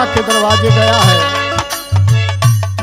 माँ के दरवाजे गया है।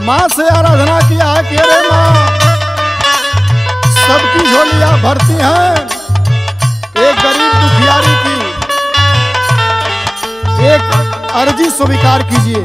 माँ से आराधना किया है कि अरे माँ, सबकी झोलियाँ भरती हैं। एक गरीब दुखियारी की एक अर्जी स्वीकार कीजिए।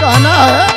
कहना है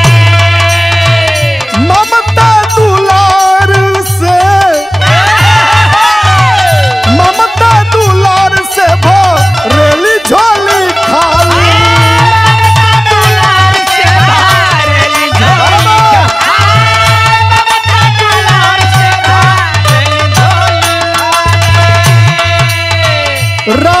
¡Rock!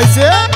कैसे गुरु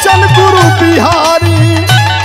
बच्चन गुरु बिहारी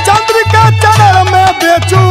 चंद्र के चरण में बेचू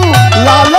लाल